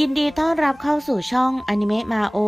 ยินดีต้อนรับเข้าสู่ช่องอนิเมะมาโอ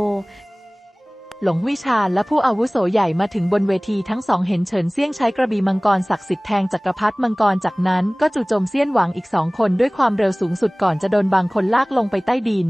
หลงวิชาและผู้อาวุโสใหญ่มาถึงบนเวทีทั้งสองเห็นเฉินเซี่ยงใช้กระบี่มังกรศักดิ์สิทธิ์แทงจักรพรรดิมังกรจากนั้นก็จู่โจมเซี่ยนหวังอีกสองคนด้วยความเร็วสูงสุดก่อนจะโดนบางคนลากลงไปใต้ดิน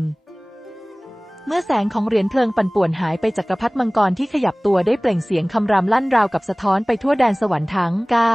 เมื่อแสงของเหรียญเพลิงปั่นป่วนหายไปจักรพรรดิมังกรที่ขยับตัวได้เปล่งเสียงคำรามลั่นราวกับสะท้อนไปทั่วแดนสวรรค์ทั้งเก้า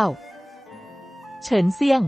เฉินเซี่ยง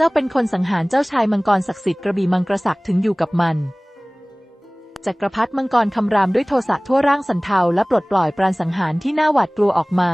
เจ้าเป็นคนสังหารเจ้าชายมังกรศักดิ์สิทธิ์กระบี่มังกรศักดิ์ถึงอยู่กับมันจักรพรรดิมังกรคำรามด้วยโทสะทั่วร่างสันเทาและปลดปล่อยปราณสังหารที่น่าหวาดกลัวออกมา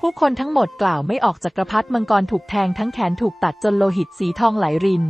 ผู้คนทั้งหมดกล่าวไม่ออกจักรพรรดิมังกรถูกแทงทั้งแขนถูกตัดจนโลหิตสีทองไหลริน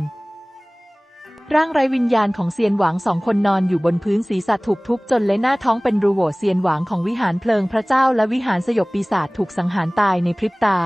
ร่างไร้วิญญาณของเซียนหวางสองคนนอนอยู่บนพื้นศีรษะถูกทุบจนเละหน้าท้องเป็นรูโหว่เซียนหวางของวิหารเพลิงพระเจ้าและวิหารสยบปีศาจถูกสังหารตายในพริบตา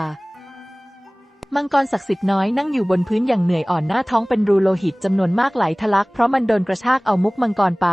มังกรศักดิ์สิทธิ์น้อยนั่งอยู่บนพื้นอย่างเหนื่อยอ่อนหน้าท้องเป็นรูโลหิตจำนวนมากไหลทะลักเพราะมันโดนกระชากเอามุกมังกรไป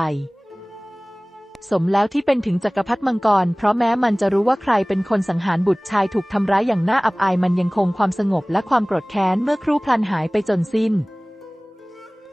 สมแล้วที่เป็นถึงจักรพรรดิมังกร เพราะแม้มันจะรู้ว่าใครเป็นคนสังหารบุตรชายถูกทำร้ายอย่างน่าอับอายมันยังคงความสงบและความโกรธแค้นเมื่อครู่พลันหายไปจนสิ้น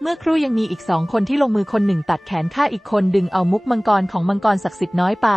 เมื่อครู่ยังมีอีกสองคนที่ลงมือคนหนึ่งตัดแขนฆ่าอีกคนดึงเอามุกมังกรของมังกรศักดิ์สิทธิ์น้อยไป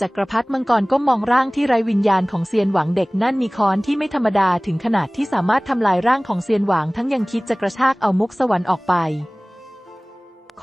จักรพรรดิมังกรก็มองร่างที่ไร้วิญญาณของเซียนหวังเด็กนั่นมีค้อนที่ไม่ธรรมดาถึงขนาดที่สามารถทำลายร่างของเซียนหวังทั้งยังคิดจะกระชากเอามุกสวรรค์ออกไป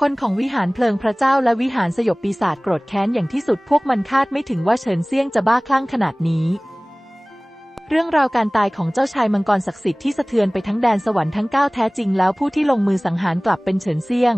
คนของวิหารเพลิงพระเจ้าและวิหารสยบปีศาจโกรธแค้นอย่างที่สุดพวกมันคาดไม่ถึงว่าเฉินเซียงจะบ้าคลั่งขนาดนี้เรื่องราวการตายของเจ้าชายมังกรศักดิ์สิทธิ์ที่สะเทือนไปทั้งแดนสวรรค์ทั้งเก้าแท้จริงแล้วผู้ที่ลงมือสังหารกลับเป็นเฉินเซียง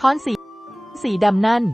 ค้อนสี สีดำนั่น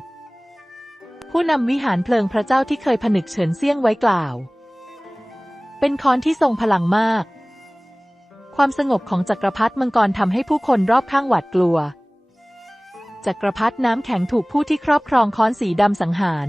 ผู้นำวิหารเพลิงพระเจ้าที่เคยผนึกเฉินเซี่ยงไว้กล่าว เป็นค้อนที่ทรงพลังมาก ความสงบของจักรพรรดิมังกรทำให้ผู้คนรอบข้างหวาดกลัว จักรพรรดิน้ำแข็งถูกผู้ที่ครอบครองค้อนสีดำสังหาร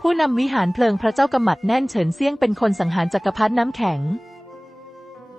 ผู้นำวิหารเพลิงพระเจ้ากำมัดแน่นเฉินเซี่ยงเป็นคนสังหารจักรพรรดิน้ำแข็ง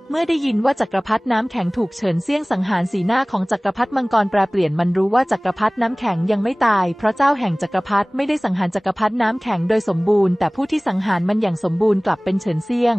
เมื่อได้ยินว่าจักรพรรดิน้ำแข็งถูกเฉินเซี่ยงสังหารสีหน้าของจักรพรรดิมังกรแปรเปลี่ยนมันรู้ว่าจักรพรรดิน้ำแข็งยังไม่ตาย เพราะเจ้าแห่งจักรพรรดิไม่ได้สังหารจักรพรรดิน้ำแข็งโดยสมบูรณ์แต่ผู้ที่สังหารมันอย่างสมบูรณ์กลับเป็นเฉินเซี่ยง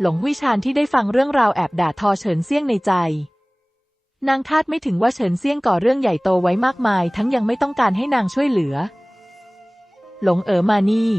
หลงวิชาญที่ได้ฟังเรื่องราวแอบด่าทอเฉินเซี่ยงในใจ นางคาดไม่ถึงว่าเฉินเซี่ยงก่อเรื่องใหญ่โตไว้มากมาย ทั้งยังไม่ต้องการให้นางช่วยเหลือ หลงเอ๋อมานี่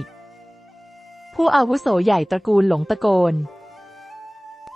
ผู้อาวุโสใหญ่ตระกูลหลงตะโกน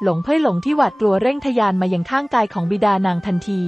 หลงเพ่ยหลงที่หวาดกลัวเร่งทยานมายังข้างกายของบิดานางทันที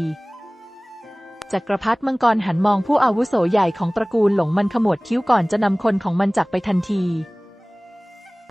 จักรพรรดิมังกรหันมองผู้อาวุโสใหญ่ของตระกูลหลงมันขมวดคิ้วก่อนจะนำคนของมันจักไปทันที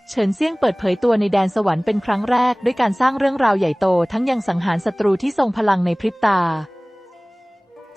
เฉินเซี่ยงเปิดเผยตัวในแดนสวรรค์เป็นครั้งแรกด้วยการสร้างเรื่องราวใหญ่โตทั้งยังสังหารศัตรูที่ทรงพลังในพริบตา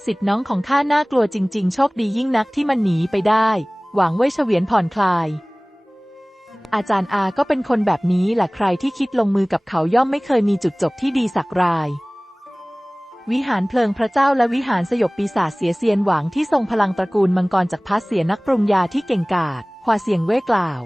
สิทธิ์น้องของข้าน่ากลัวจริง ๆ โชคดียิ่งนักที่มันหนีไปได้ หวังไว้เฉวียนผ่อนคลาย อาจารย์อาก็เป็นคนแบบนี้แหละใครที่คิดลงมือกับเขาย่อมไม่เคยมีจุดจบที่ดีสักราย วิหารเพลิงพระเจ้าและวิหารสยบปีศาจเสียเซียนหวังที่ทรงพลังตระกูลมังกรจากพัสเสียนักปรุงยาที่เก่งกาจควาเสียงเว่กล่าว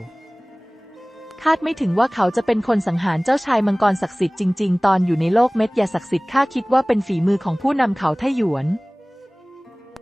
คาดไม่ถึงว่าเขาจะเป็นคนสังหารเจ้าชายมังกรศักดิ์สิทธิ์จริงๆ ตอนอยู่ในโลกเม็ดยาศักดิ์สิทธิ์ข้าคิดว่าเป็นฝีมือของผู้นำเขาไทหยวน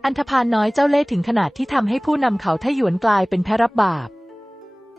อันธพาลน้อยเจ้าเล่ห์ถึงขนาดที่ทำให้ผู้นำเขาไทหยวนกลายเป็นแพรับบาป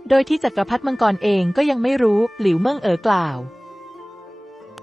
โดยที่จักรพรรดิมังกรเองก็ยังไม่รู้หลิวเมิ่งเอ๋อกล่าว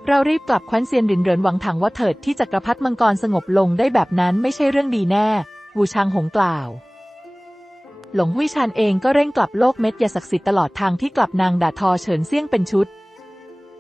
เรารีบกลับคว้นเซียนหรินเหรินหวังถังว่าเถิดที่จักรพรรดิมังกรสงบลงได้แบบนั้นไม่ใช่เรื่องดีแน่วูชางหงกล่าว หลงหุยชานเองก็เร่งกลับโลกเม็ดยาศักดิ์สิทธิ์ตลอดทางที่กลับนางด่าทอเฉินเซี่ยงเป็นชุด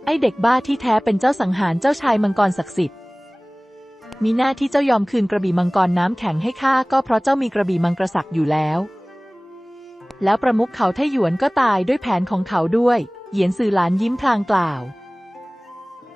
ไอเด็กบ้าที่แท้เป็นเจ้าสังหารเจ้าชายมังกรศักดิ์สิทธิ์มีหน้าที่เจ้ายอมคืนกระบี่มังกรน้ำแข็งให้ข้าก็เพราะเจ้ามีกระบี่มังกรศักดิ์อยู่แล้ว แล้วประมุขเขาไทหยวนก็ตายด้วยแผนของเขาด้วย เหยียนสื่อหลานยิ้มพลางกล่าว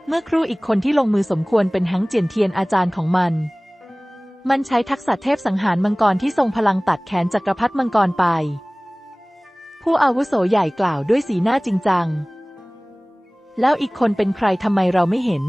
เมื่อครูอีกคนที่ลงมือสมควรเป็นหังเจียนเทียนอาจารย์ของมัน มันใช้ทักษะเทพสังหารมังกรที่ทรงพลังตัดแขนจักรพรรดิมังกรไป ผู้อาวุโสใหญ่กล่าวด้วยสีหน้าจริงจัง แล้วอีกคนเป็นใครทำไมเราไม่เห็น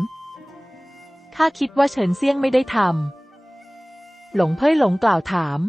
ข้าคิดว่าเฉินเซี่ยงไม่ได้ทำหลงเพ่ยหลงกล่าวถาม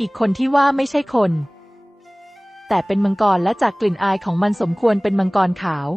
อีกคนที่ว่าไม่ใช่คน แต่เป็นมังกรและจากกลิ่นอายของมันสมควรเป็นมังกรขาว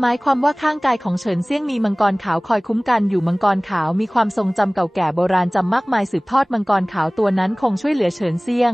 หมายความว่าข้างกายของเฉินเซี่ยงมีมังกรขาวคอยคุ้มกันอยู่มังกรขาวมีความทรงจำเก่าแก่โบราณจำมากมายสืบทอดมังกรขาวตัวนั้นคงช่วยเหลือเฉินเซี่ยง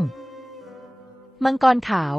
มังกรขาว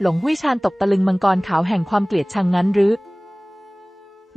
หลงหุยชานตกตะลึงมังกรขาวแห่งความเกลียดชังนั้นหรือ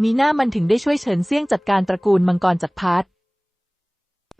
มีหน้ามันถึงได้ช่วยเฉินเซี่ยงจัดการตระกูลมังกรจักรพรรดิ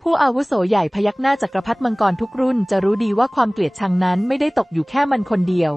ผู้อาวุโสใหญ่พยักหน้าจักรพรรดิมังกรทุกรุ่นจะรู้ดีว่าความเกลียดชังนั้นไม่ได้ตกอยู่แค่มันคนเดียว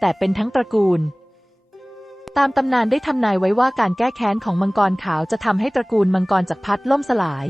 แต่เป็นทั้งตระกูล ตามตำนานได้ทำนายไว้ว่าการแก้แค้นของมังกรขาวจะทำให้ตระกูลมังกรจักรพรรดิล่มสลาย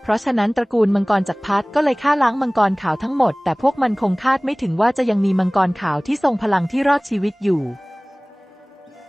เพราะฉะนั้นตระกูลมังกรจักรพรรดิก็เลยฆ่าล้างมังกรขาวทั้งหมด แต่พวกมันคงคาดไม่ถึงว่าจะยังมีมังกรขาวที่ทรงพลังที่รอดชีวิตอยู่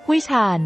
หุยชาน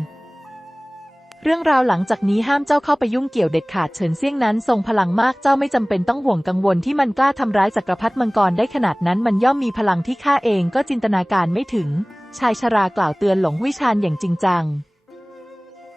เรื่องราวหลังจากนี้ห้ามเจ้าเข้าไปยุ่งเกี่ยวเด็ดขาดเฉินเซี่ยงนั้นทรงพลังมากเจ้าไม่จำเป็นต้องห่วงกังวลที่มันกล้าทำร้ายจักรพรรดิมังกรได้ขนาดนั้นมันย่อมมีพลังที่ข้าเองก็จินตนาการไม่ถึง ชายชรากล่าวเตือนหลงหุยชานอย่างจริงจัง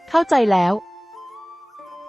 เข้าใจแล้ว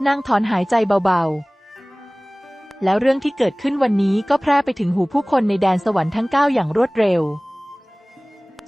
นางถอนหายใจเบาๆ แล้วเรื่องที่เกิดขึ้นวันนี้ก็แพร่ไปถึงหูผู้คนในแดนสวรรค์ทั้งเก้าอย่างรวดเร็ว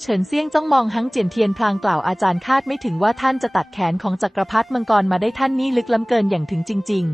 เฉินเซี่ยงจ้องมองฮังเจียนเทียนพลางกล่าวอาจารย์คาดไม่ถึงว่าท่านจะตัดแขนของจักรพรรดิมังกรมาได้ท่านนี่ลึกล้ำเกินอย่างถึงจริง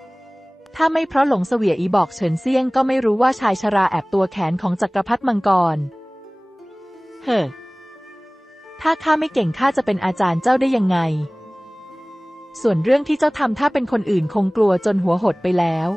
ๆ ถ้าไม่เพราะหลงเสวียอีบอกเฉินเซี่ยงก็ไม่รู้ว่าชายชราแอบตัวแขนของจักรพรรดิมังกร เฮ้อ ถ้าข้าไม่เก่งข้าจะเป็นอาจารย์เจ้าได้ยังไง ส่วนเรื่องที่เจ้าทำถ้าเป็นคนอื่นคงกลัวจนหัวหดไปแล้ว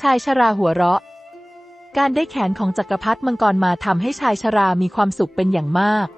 ชายชราหัวเราะ การได้แขนของจักรพรรดิมังกรมาทำให้ชายชรามีความสุขเป็นอย่างมาก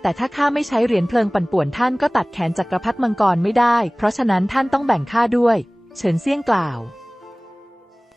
แต่ถ้าข้าไม่ใช้เหรียญเพลิงปั่นป่วนท่านก็ตัดแขนจักรพรรดิมังกรไม่ได้ เพราะฉะนั้นท่านต้องแบ่งข้าด้วย เฉินเซี่ยงกล่าว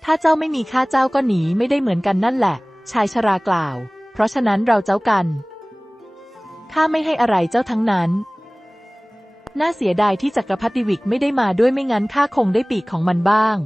ถ้าเจ้าไม่มีข้าเจ้าก็หนีไม่ได้เหมือนกันนั่นแหละ ชายชรากล่าว เพราะฉะนั้นเราเจ้ากัน ข้าไม่ให้อะไรเจ้าทั้งนั้น น่าเสียดายที่จักรพรรดิวิกไม่ได้มาด้วยไม่งั้นข้าคงได้ปีกของมันบ้าง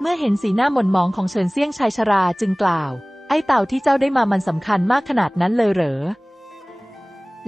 เมื่อเห็นสีหน้าหม่นหมองของเฉินเซี่ยงชายชราจึงกล่าว ไอ้เต่าที่เจ้าได้มามันสำคัญมากขนาดนั้นเลยเหรอ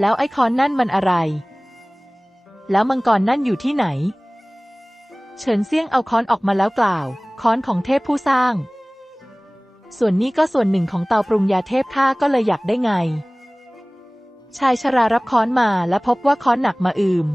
แล้วไอ้คอนนั่นมันอะไร แล้วมังกรนั่นอยู่ที่ไหน เฉินเซี่ยงเอาค้อนออกมาแล้วกล่าว ค้อนของเทพผู้สร้าง ส่วนนี้ก็ส่วนหนึ่งของเตาปรุงยาเทพข้าก็เลยอยากได้ไง ชายชรารับค้อนมาและพบว่าค้อนหนักมาอืม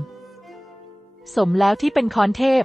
สมแล้วที่เป็นค้อนเทพ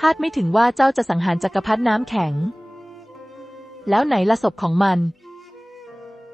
คาดไม่ถึงว่าเจ้าจะสังหารจักรพรรดิน้ำแข็ง แล้วไหนละศพของมัน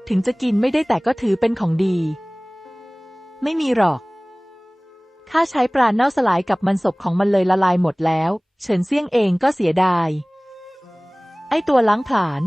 ถึงจะกินไม่ได้แต่ก็ถือเป็นของดี ไม่มีหรอก ข้าใช้ปราณเน่าสลายกับมันศพของมันเลยละลายหมดแล้ว เฉินเซี่ยงเองก็เสียดาย ไอตัวล้างผลาญ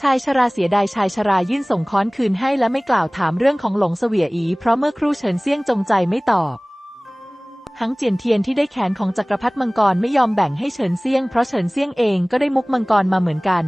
ชายชราเสียดายชายชรายื่นส่งค้อนคืนให้และไม่กล่าวถามเรื่องของหลงเสวียอี เพราะเมื่อครู่เฉินเซี่ยงจงใจไม่ตอบ หังเจียนเทียนที่ได้แขนของจักรพรรดิมังกรไม่ยอมแบ่งให้เฉินเซียงเพราะเฉินเซียงเองก็ได้มุกมังกรมาเหมือนกัน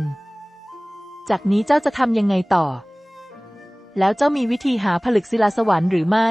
จากนี้เจ้าจะทำยังไงต่อ แล้วเจ้ามีวิธีหาผลึกศิลาสวรรค์หรือไม่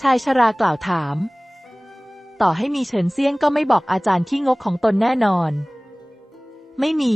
ชายชรากล่าวถาม ต่อให้มีเฉินเซียงก็ไม่บอกอาจารย์ที่งกของตนแน่นอน ไม่มี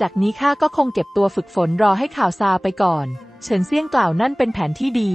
จากนี้ข้าก็คงเก็บตัวฝึกฝนรอให้ข่าวซาไปก่อน เฉินเซียงกล่าวนั่นเป็นแผนที่ดี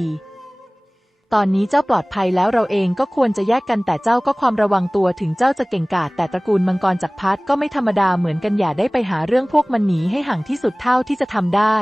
ตอนนี้เจ้าปลอดภัยแล้วเราเองก็ควรจะแยกกันแต่เจ้าก็ความระวังตัวถึงเจ้าจะเก่งกาจแต่ตระกูลมังกรจักรพรรดิก็ไม่ธรรมดาเหมือนกันอย่าได้ไปหาเรื่องพวกมันหนีให้ห่างที่สุดเท่าที่จะทำได้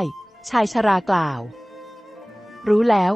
ชายชรากล่าว รู้แล้ว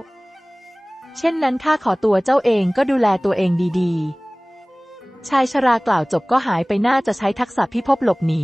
เช่นนั้นข้าขอตัวเจ้าเองก็ดูแลตัวเองดีๆ ชายชรากล่าวจบก็หายไปน่าจะใช้ทักษะพิภพหลบหนี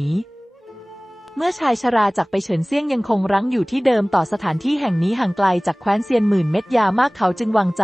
เมื่อชายชราจากไปเฉินเซี่ยงยังคงรั้งอยู่ที่เดิมต่อสถานที่แห่งนี้ห่างไกลจากแคว้นเซียนหมื่นเม็ดยามากเขาจึงวางใจ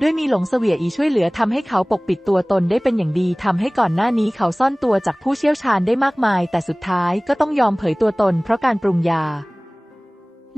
ด้วยมีหลงเสวียอีช่วยเหลือทำให้เขาปกปิดตัวตนได้เป็นอย่างดีทำให้ก่อนหน้านี้เขาซ่อนตัวจากผู้เชี่ยวชาญได้มากมาย แต่สุดท้ายก็ต้องยอมเผยตัวตนเพราะการปรุงยา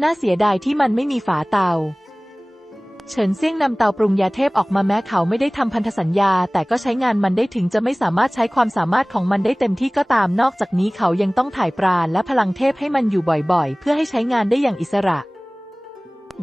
น่าเสียดายที่มันไม่มีฝาเตา เฉินเซี่ยงนำเตาปรุงยาเทพออกมาแม้เขาไม่ได้ทำพันธสัญญา แต่ก็ใช้งานมันได้ถึงจะไม่สามารถใช้ความสามารถของมันได้เต็มที่ก็ตามนอกจากนี้เขายังต้องถ่ายปราณและพลังเทพให้มันอยู่บ่อยๆ เพื่อให้ใช้งานได้อย่างอิสระ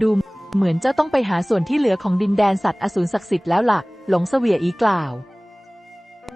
ดูเหมือนจ้าต้องไปหาส่วนที่เหลือของดินแดนสัตว์อสูรศักดิ์สิทธิ์แล้วล่ะ หลงเสวียอีกล่าว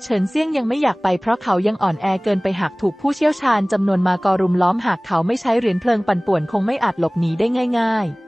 เฉินเซี่ยงยังไม่อยากไปเพราะเขายังอ่อนแอเกินไปหากถูกผู้เชี่ยวชาญจำนวนมากรุมล้อมหากเขาไม่ใช้เหรียญเพลิงปั่นป่วนคงไม่อาจหลบหนีได้ง่าย ๆ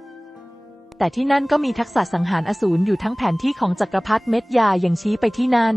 แต่ที่นั่นก็มีทักษะสังหารอสูรอยู่ทั้งแผนที่ของจักรพรรดิเม็ดยายังชี้ไปที่นั่น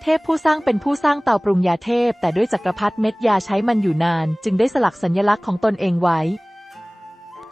เทพผู้สร้างเป็นผู้สร้างเตาปรุงยาเทพ แต่ด้วยจักรพรรดิเม็ดยาใช้มันอยู่นาน จึงได้สลักสัญลักษณ์ของตนเองไว้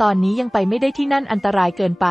ตอนนี้ยังไปไม่ได้ที่นั่นอันตรายเกินไป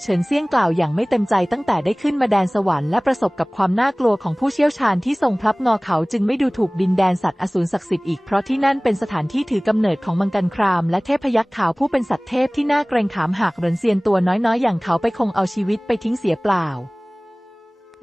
เฉินเซี่ยงกล่าวอย่างไม่เต็มใจตั้งแต่ได้ขึ้นมาแดนสวรรค์และประสบกับความน่ากลัวของผู้เชี่ยวชาญที่ทรงพลับงอเขาจึงไม่ดูถูกดินแดนสัตว์อสูรศักดิ์สิทธิ์อีกเพราะที่นั่นเป็นสถานที่ถือกำเนิดของมังกรครามและเทพยักษ์ขาวผู้เป็นสัตว์เทพที่น่าเกรงขามหากเหรินเซียนตัวน้อยๆ อย่างเขาไปคงเอาชีวิตไปทิ้งเสียเปล่า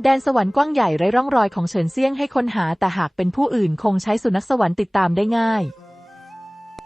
แดนสวรรค์กว้างใหญ่ไร้ร่องรอยของเฉินเซี่ยงให้ค้นหาแต่หากเป็นผู้อื่นคงใช้สุนัขสวรรค์ติดตามได้ง่าย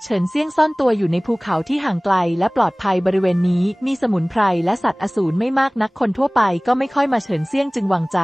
เฉินเซี่ยงซ่อนตัวอยู่ในภูเขาที่ห่างไกลและปลอดภัยบริเวณนี้มีสมุนไพรและสัตว์อสูรไม่มากนักคนทั่วไปก็ไม่ค่อยมาเฉินเซี่ยงจึงวางใจ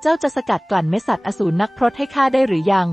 เจ้าจะสกัดกลั่นเม็ดสัตว์อสูรนักพรตให้ข้าได้หรือยัง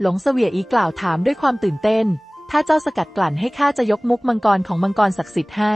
หลงเสวียอีกล่าวถามด้วยความตื่นเต้น ถ้าเจ้าสกัดกลั่นให้ข้าจะยกมุกมังกรของมังกรศักดิ์สิทธิ์ให้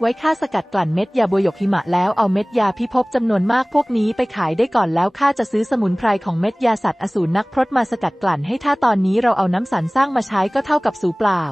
ไว้ข้าสกัดกลั่นเม็ดยาบัวหยกหิมะแล้วเอาเม็ดยาพิภพจำนวนมากพวกนี้ไปขายได้ก่อนแล้วข้าจะซื้อสมุนไพรของเม็ดยาสัตว์อสูรนักพรตมาสกัดกลั่นให้ถ้าตอนนี้เราเอาน้ำสันสร้างมาใช้ก็เท่ากับสูเปล่า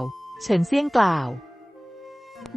เฉินเซี่ยงกล่าว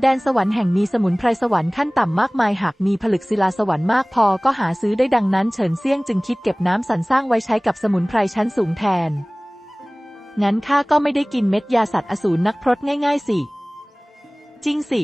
แดนสวรรค์แห่งมีสมุนไพรสวรรค์ขั้นต่ำมากมายหากมีผลึกศิลาสวรรค์มากพอก็หาซื้อได้ดังนั้นเฉินเซี่ยงจึงคิดเก็บน้ำสันสร้างไว้ใช้กับสมุนไพรชั้นสูงแทน งั้นข้าก็ไม่ได้กินเม็ดยาสัตว์อสูรนักพรตง่าย ๆ สิ จริงสิ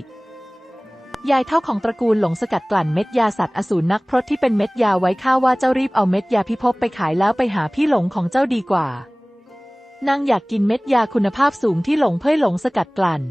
ยายเท่าของตระกูลหลงสกัดกลั่นเม็ดยาสัตว์อสูรนักพรตที่เป็นเม็ดยาไว้ข้าว่าเจ้ารีบเอาเม็ดยาพิภพไปขายแล้วไปหาพี่หลงของเจ้าดีกว่านางอยากกินเม็ดยาคุณภาพสูงที่หลงเพ่ยหลงสกัดกลั่น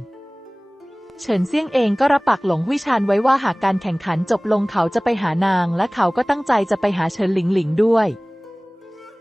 เฉินเซี่ยงเองก็รับปากหลงวิชานไว้ว่าหากการแข่งขันจบลงเขาจะไปหานาง และเขาก็ตั้งใจจะไปหาเฉินหลิงหลิงด้วย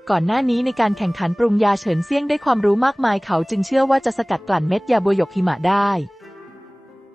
ก่อนหน้านี้ในการแข่งขันปรุงยาเฉินเซี่ยงได้ความรู้มากมายเขาจึงเชื่อว่าจะสกัดกลั่นเม็ดยาบัวหยกหิมะได้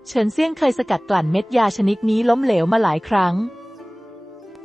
เฉินเซี่ยงเคยสกัดกลั่นเม็ดยาชนิดนี้ล้มเหลวมาหลายครั้ง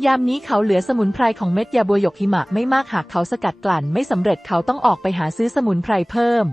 ยามนี้เขาเหลือสมุนไพรของเม็ดยาบัวหยกหิมะไม่มากหากเขาสกัดกลั่นไม่สำเร็จเขาต้องออกไปหาซื้อสมุนไพรเพิ่ม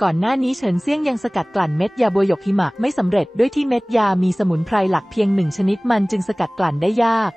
ก่อนหน้านี้เฉินเซี่ยงยังสกัดกลั่นเม็ดยาบัวหยกหิมะไม่สำเร็จด้วยที่เม็ดยามีสมุนไพรหลักเพียงหนึ่งชนิดมันจึงสกัดกลั่นได้ยาก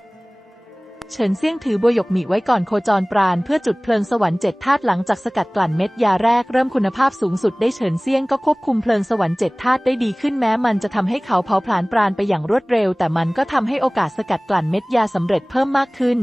เฉินเซี่ยงถือบัวหยกหมี่ไว้ก่อนโคจรปราณเพื่อจุดเพลิงสวรรค์เจ็ดธาตุหลังจากสกัดกลั่นเม็ดยาแรกเริ่มคุณภาพสูงสุดได้เฉินเซี่ยงก็ควบคุมเพลิงสวรรค์เจ็ดธาตุได้ดีขึ้นแม้มันจะทำให้เขาเผาผลาญปราณไปอย่างรวดเร็ว แต่มันก็ทำให้โอกาสสกัดกลั่นเม็ดยาสำเร็จเพิ่มมากขึ้น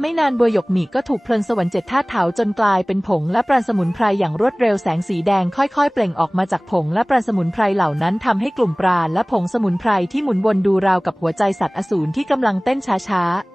ไม่นานบัวหยกหมี่ก็ถูกเพลิงสวรรค์เจ็ดธาตุเผาจนกลายเป็นผงและปราณสมุนไพรอย่างรวดเร็วแสงสีแดงค่อยๆ เปล่งออกมาจากผงและปราณสมุนไพรเหล่านั้นทำให้กลุ่มปราณและผงสมุนไพรที่หมุนวนดูราวกับหัวใจสัตว์อสูรที่กำลังเต้นช้าๆ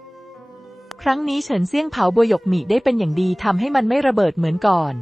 ครั้งนี้เฉินเซี่ยงเผาบัวหยกหมี่ได้เป็นอย่างดีทำให้มันไม่ระเบิดเหมือนก่อน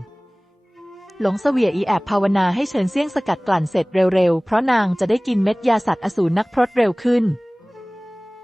หลงเสวียอีแอบภาวนาให้เฉินเซี่ยงสกัดกลั่นเสร็จเร็วๆ เพราะนางจะได้กินเม็ดยาสัตว์อสูรนักพรตเร็วขึ้น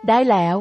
ได้แล้ว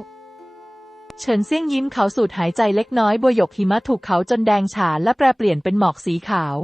เฉินเซี่ยงยิ้มเขาสูดหายใจเล็กน้อยบัวหยกหิมะถูกเขาจนแดงฉานและแปรเปลี่ยนเป็นหมอกสีขาว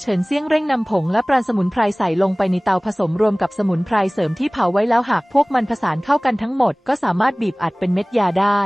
เฉินเซี่ยงเร่งนำผงและปราณสมุนไพรใส่ลงไปในเตาผสมรวมกับสมุนไพรเสริมที่เผาไว้แล้วหากพวกมันผสานเข้ากันทั้งหมดก็สามารถบีบอัดเป็นเม็ดยาได้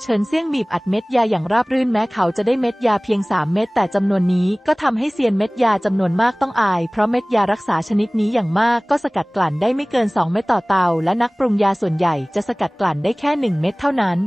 เฉินเซี่ยงบีบอัดเม็ดยาอย่างราบรื่นแม้เขาจะได้เม็ดยาเพียง 3 เม็ดแต่จำนวนนี้ก็ทำให้เซียนเม็ดยาจำนวนมากต้องอาย เพราะเม็ดยารักษาชนิดนี้อย่างมากก็สกัดกลั่นได้ไม่เกิน 2 เม็ดต่อเตา และนักปรุงยาส่วนใหญ่จะสกัดกลั่นได้แค่ 1 เม็ดเท่านั้น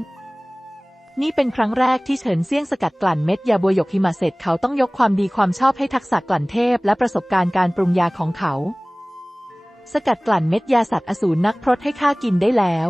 นี่เป็นครั้งแรกที่เฉินเซี่ยงสกัดกลั่นเม็ดยาบัวหยกหิมะเสร็จเขาต้องยกความดีความชอบให้ทักษะกลั่นเทพ และประสบการณ์การปรุงยาของเขา สกัดกลั่นเม็ดยาสัตว์อสูรนักพรตให้ข้ากินได้แล้ว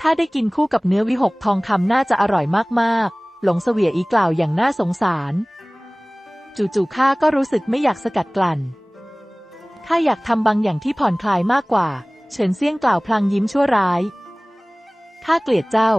ถ้าได้กินคู่กับเนื้อวิหกทองคำน่าจะอร่อยมากๆ หลงเสวียอีกล่าวอย่างน่าสงสาร จู่ๆข้าก็รู้สึกไม่อยากสกัดกลั่น ข้าอยากทำบางอย่างที่ผ่อนคลายมากกว่า เฉินเซี่ยงกล่าวพลางยิ้มชั่วร้าย ข้าเกลียดเจ้า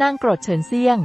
นางโกรธเฉินเซี่ยง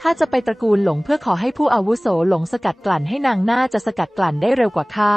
ข้าจะไปตระกูลหลงเพื่อขอให้ผู้อาวุโสหลงสกัดกลั่นให้นางน่าจะสกัดกลั่นได้เร็วกว่าข้า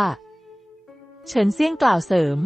เฉินเซี่ยงกล่าวเสริม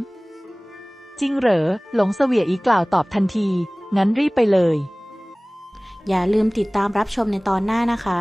จริงเหรอ หลงเสวียอีกล่าวตอบทันที งั้นรีบไปเลย อย่าลืมติดตามรับชมในตอนหน้านะคะ